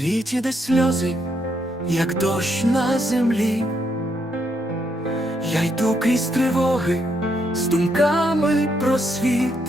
світі, де сльози, як дощ на землі. Я йду крізь тривоги з думками про світ,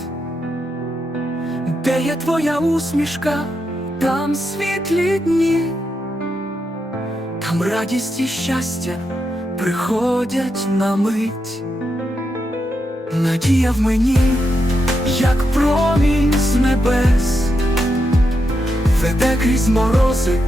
де є твоя усмішка, там світлі дні, там радість і щастя приходять на мить. Надія в мені, як промінь з небес, веде крізь морози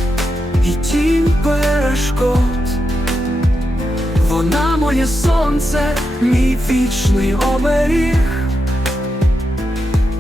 і тінь перешкод. Вона моє сонце, мій вічний оберіг,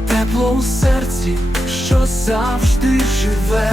тепло у серці, що завжди живе.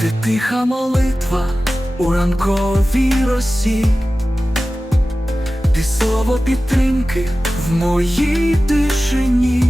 Ти тиха молитва у ранковій росі, ти слово підтримки в моїй тишині,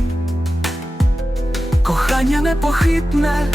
кохання непохитне,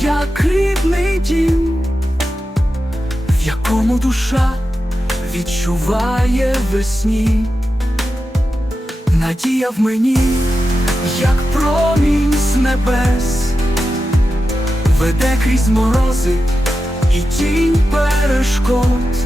як рідний дім, в якому душа відчуває весні, надія в мені, як промінь з небес веде крізь морози і тінь перешкод.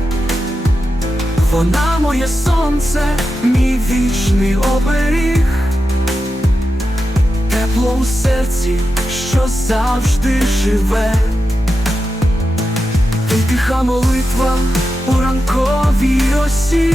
Вона моє сонце, мій вічний оберіг, тепло у серці, що завжди живе. Ти тиха молитва у ранковій осі,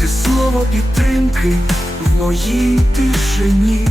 ти слово підтримки в моїй тишині.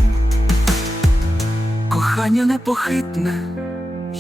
Кохання непохитне,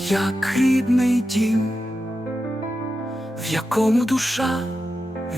як рідний дім, в якому душа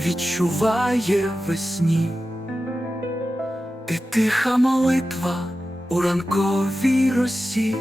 відчуває весні. Ти тиха молитва у ранковій росі,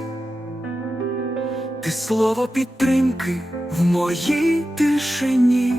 ти слово підтримки в моїй тишині.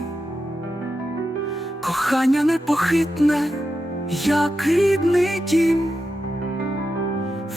Кохання непохитне, як рідний дім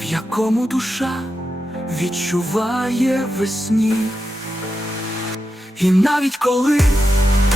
в якому душа відчуває весні. І навіть коли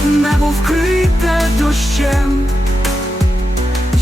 небо вкрите дощем,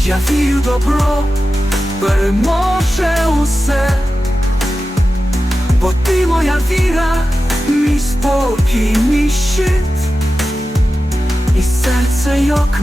я вірю добро переможе усе, бо ти моя віра,